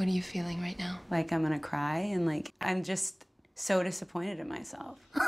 What are you feeling right now? Like I'm gonna cry and like I'm just so disappointed in myself.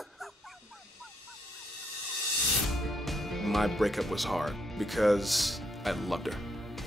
My breakup was hard because I loved her.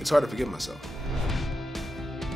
It's hard to forgive myself.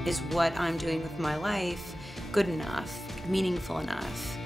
Is what I'm doing with my life good enough, meaningful enough?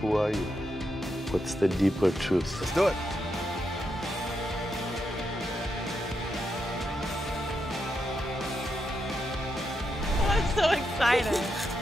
Who are you? What's the deeper truth? Let's do it. So excited.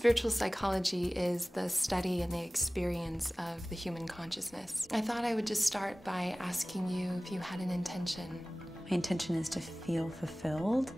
Spiritual psychology is the study and the experience of the human consciousness. I thought I would just start by asking you if you had an intention. My intention is to feel fulfilled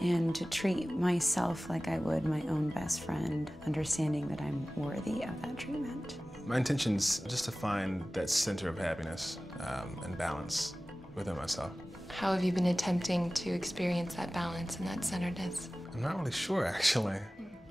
and to treat myself like I would my own best friend, understanding that I'm worthy of that treatment. My intention is just to find that center of happiness um, and balance within myself. How have you been attempting to experience that balance and that centeredness? I'm not really sure, actually,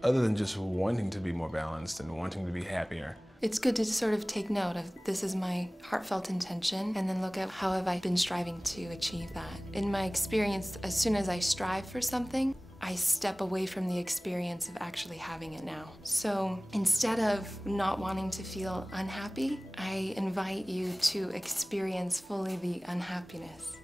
other than just wanting to be more balanced and wanting to be happier. It's good to sort of take note of this is my heartfelt intention and then look at how have I been striving to achieve that. In my experience, as soon as I strive for something, I step away from the experience of actually having it now. So instead of not wanting to feel unhappy, I invite you to experience fully the unhappiness.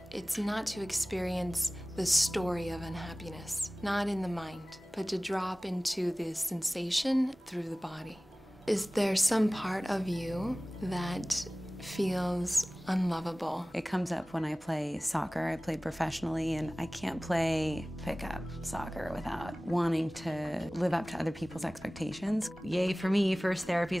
It's not to experience the story of unhappiness, not in the mind, but to drop into the sensation through the body. Is there some part of you that feels unlovable? It comes up when I play soccer. I play professionally and I can't play pickup soccer without wanting to live up to other people's expectations. Yay for me, first therapy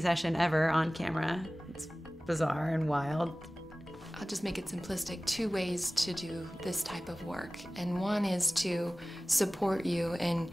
session ever on camera. It's bizarre and wild. I'll just make it simplistic. Two ways to do this type of work. And one is to support you in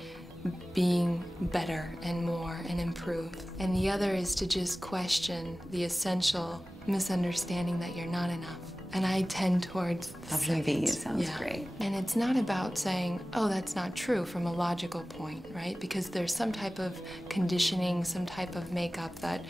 being better and more and improve. And the other is to just question the essential misunderstanding that you're not enough. And I tend towards the Option B sounds great. And it's not about saying, oh, that's not true from a logical point, right? Because there's some type of conditioning, some type of makeup that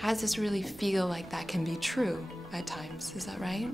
has us really feel like that can be true at times. Is that right?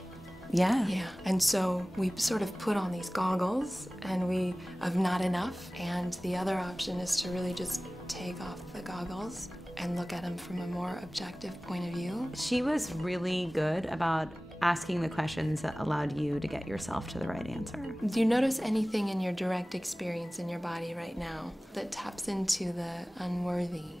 Yeah. Yeah. And so we sort of put on these goggles and we of not enough. And the other option is to really just take off the goggles and look at them from a more objective point of view. She was really good about asking the questions that allowed you to get yourself to the right answer. Do you notice anything in your direct experience in your body right now that taps into the unworthy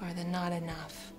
or the not enough?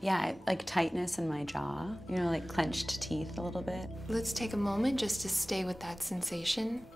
Yeah, like tightness in my jaw, you know, like clenched teeth a little bit. Let's take a moment just to stay with that sensation,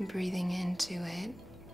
breathing into it.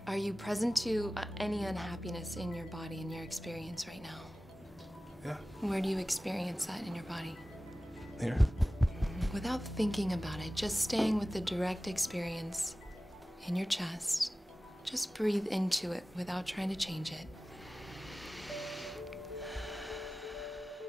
Are you present to uh, any unhappiness in your body in your experience right now? Yeah, Where do you experience that in your body? here. Without thinking about it, just staying with the direct experience in your chest. Just breathe into it without trying to change it.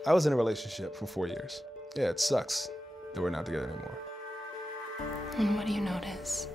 I was in a relationship for four years. Yeah, it sucks that we're not together anymore. And what do you notice?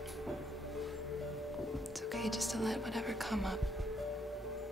It's okay just to let whatever come up.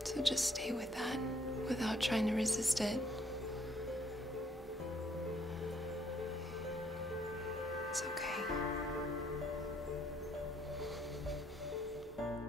So just stay with that without trying to resist it. It's okay.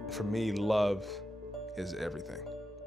For me, love is everything.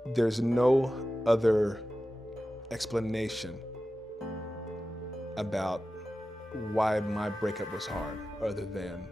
There's no other explanation about why my breakup was hard other than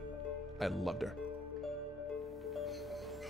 I loved her.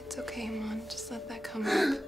It's okay, Mom. Just let that come up.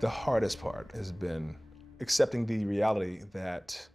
The hardest part has been accepting the reality that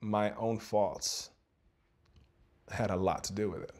my own faults had a lot to do with it.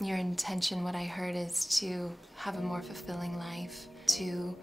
Your intention, what I heard, is to have a more fulfilling life, to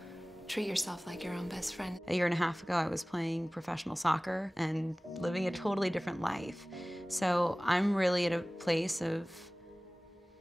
treat yourself like your own best friend. A year and a half ago, I was playing professional soccer and living a totally different life. So I'm really at a place of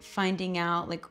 finding out like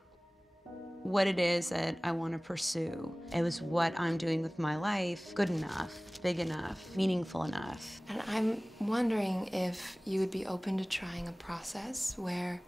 what it is that I want to pursue. It was what I'm doing with my life good enough, big enough, meaningful enough. And I'm wondering if you would be open to trying a process where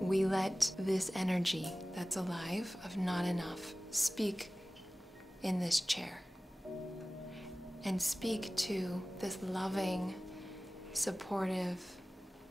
we let this energy that's alive of not enough speak in this chair and speak to this loving, supportive,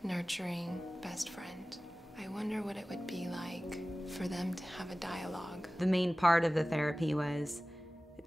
nurturing best friend. I wonder what it would be like for them to have a dialogue. The main part of the therapy was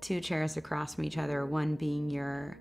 two chairs across from each other, one being your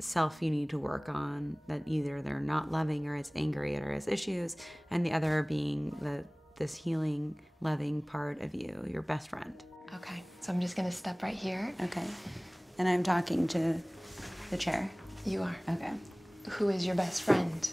self you need to work on that either they're not loving or it's angry or has issues and the other being the this healing loving part of you your best friend Okay, so I'm just gonna step right here. okay and i'm talking to the chair You are. okay Who is your best friend?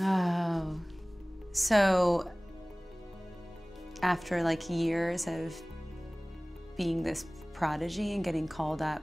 oh so after like years of being this prodigy and getting called up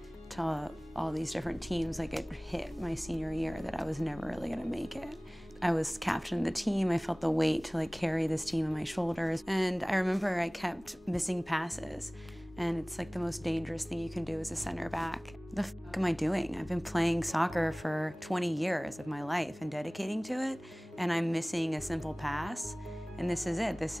to all these different teams, like it hit my senior year that I was never really gonna make it. I was captain of the team. I felt the weight to like carry this team on my shoulders. And I remember I kept missing passes. And it's like the most dangerous thing you can do as a center back. The f am I doing? I've been playing soccer for 20 years of my life and dedicating to it, and I'm missing a simple pass. And this is it. This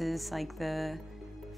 is like the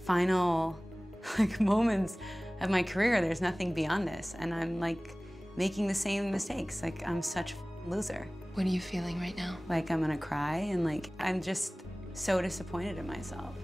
final like moments of my career. There's nothing beyond this. And I'm like making the same mistakes. Like I'm such a loser. What are you feeling right now? Like I'm gonna cry and like I'm just so disappointed in myself.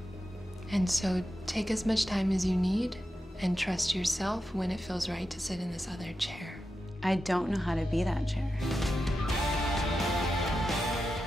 And so take as much time as you need and trust yourself when it feels right to sit in this other chair. I don't know how to be that chair.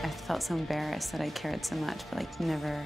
I felt so embarrassed that I cared so much, but like never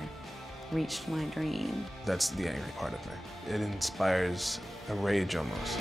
reached my dream. That's the angry part of me. It inspires a rage almost.